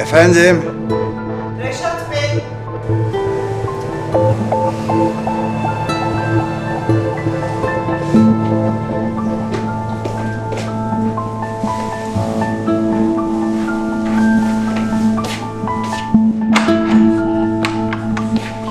Efendim? Reşat Bey.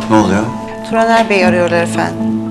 Ne oluyor? Turaner Bey arıyorlar efendim.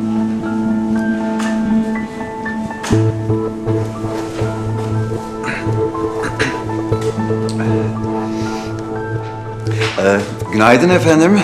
Ee, günaydın efendim.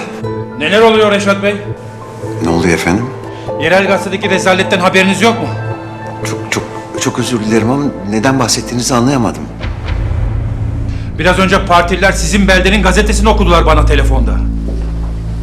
Neler oluyor Reşat Bey? Ne oluyor efendim? Yerel gazetedeki rezaletten haberiniz yok mu? Çok çok çok özür dilerim ama neden bahsettiğinizi anlayamadım. Biraz önce partililer sizin beldenin gazetesini okudular bana telefonda.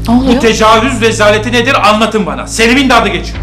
Ne oluyor? Bu tecavüz rezaleti nedir anlatın bana. Selim'in de adı geçiyor.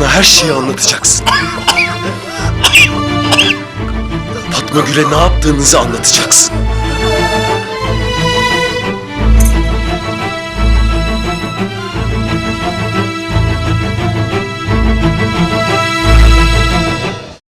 Bana her şeyi anlatacaksın. Fatma Gül'e ne yaptığınızı anlatacaksın.